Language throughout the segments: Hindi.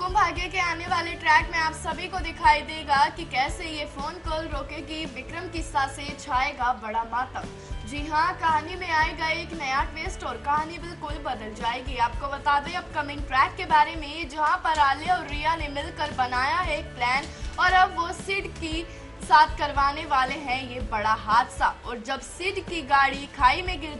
कुमकुम भाग्य के आने वाले ट्रैक में आप सभी को दिखाई देगा कि कैसे ये फ़ोन कॉल रोकेगी विक्रम किस्सा से छाएगा बड़ा मातम। जी हाँ कहानी में आएगा एक नया ट्विस्ट और कहानी बिल्कुल बदल जाएगी। आपको बता दें अपकमिंग ट्रैक के बारे में, जहाँ पर आलिया और रिया ने मिलकर बनाया है एक प्लान और अब वो सिड की साथ करवाने वाले हैं ये बड़ा हादसा। और जब सिड की गाड़ी खाई में गिर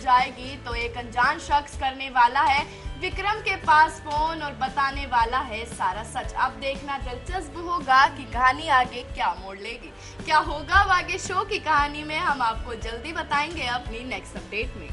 जाएगी तो एक अनजान शख्स करने वाला है। विक्रम के पास फ़ोन और बताने वाला है सारा सच। अब देखना दिलचस्प होगा कि कहानी आगे क्या मोड़ लेगी। क्या होगा अब आगे शो की कहानी में, हम आपको जल्दी बताएँगे अपनी नेक्स्ट अपडेट में।